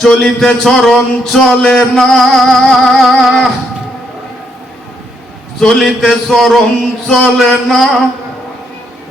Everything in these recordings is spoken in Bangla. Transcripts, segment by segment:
চলিতে চরণ চলে না। চলিতে চরণ চলে না।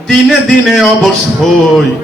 দিনে দিনে অবশ্যই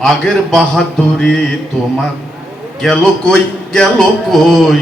আগের বাহাদুরি তোমার গেল কই গেল কই?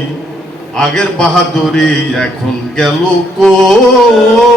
আগের বাহাদুরি এখন গেল কই?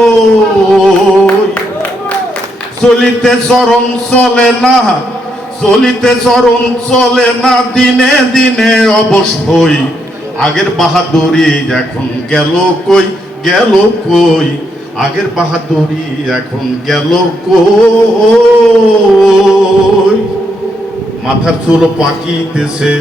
চলিতে চরণ চলে না। চলিতে চরণ চলে না, দিনে দিনে অবশ্যই আগের বাহাদুরি এখন গেল কই গেল কই? আগের বাহাদুরি এখন গেল কই? মাথার চুল পাকিতেছে,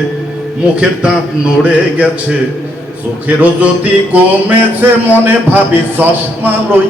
মুখের দাঁত নড়ে গেছে। চোখেরও যদি কমেছে, মনে ভাবি চশমা লই।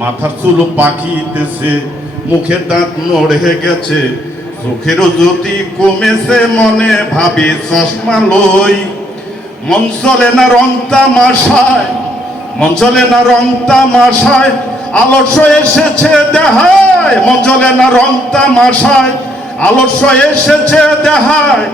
মাথার চুল পাকিতেছে, মুখের দাঁত নড়ে গেছে। চোখেরও যদি কমেছে মনে ভাবি চশমা লই। মন চলে না রং তামাশায়, মন চলে না রং তামাশায়, আলস্য এসেছে দেহায়। মন চলে না রং তামাশায়, আলস্য এসেছে দেহায়।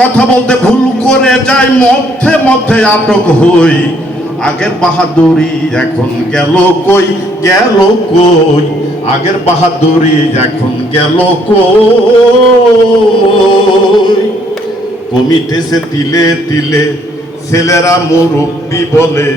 কথা বলতে ভুল করে যাই, মধ্যে মধ্যে আটক হই। আগের বাহাদুরি এখন গেল কই গেল কই? আগের বাহাদুরি এখন গেল কই? কমিতেছে তিলে তিলে ছেলেরা মুরব্বী বলে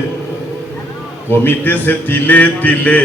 কমিতেছে তিলে তিলে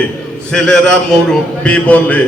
ছেলেরা মুরব্বী বলে,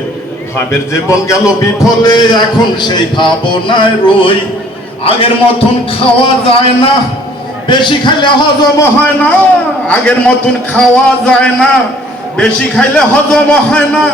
ভাবের জীবন গেল বিফলে, এখন সেই ভাবনায় রই। আগের মতন খাওয়া যায় না, বেশি খাইলে হজম হয় না, আগের মতন খাওয়া যায় না। বেশি খাইলে হজম হয় না।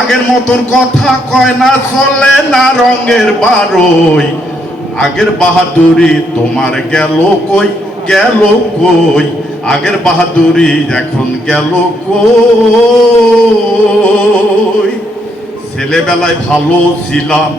আগের মতন কথা কয় না, চলে না রঙের বারোই। আগের বাহাদুরি তোমার গেল কই গেল কই? আগের বাহাদুরি এখন গেল কই? ছেলেবেলায় ভালো ছিলাম,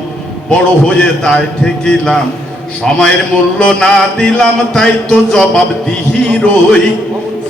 বড় হয়ে তাই ঠেকিলাম। সময়ের মূল্য না দিলাম, তাই তো জবাব দিহি রই।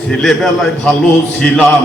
ছেলেবেলায় ভালো ছিলাম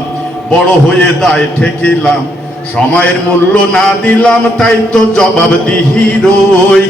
বড় হয়ে দায় ঠেকিলাম। সময়ের মূল্য না দিলাম, তাই তো জবাব দিহি রই।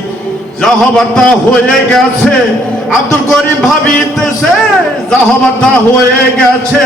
যা হবার তা হয়ে গেছে, আব্দুল করিম ভাবিতেছে, যা হবার তা হয়ে গেছে,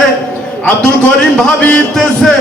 আব্দুল করিম ভাবিতেছে,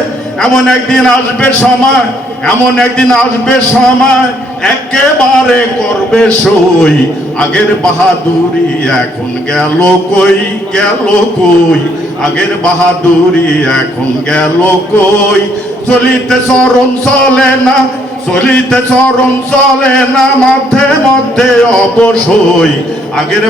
এমন একদিন আসবে সময়, এমন একদিন আসবে সময়, একেবারে করবে সই। আগের বাহাদুরি এখন গেল কই গেল কই? আগের বাহাদুরি এখন গেল কই? চলিতে চরণ চলে না, চলিতে চরণ চলে না মধ্যে মধ্যে অবশ্যই আগের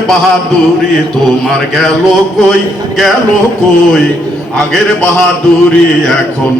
বাহাদুরি তোমার গেল কই? গেল কই? আগের বাহাদুরি এখন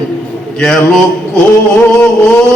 গেল কই?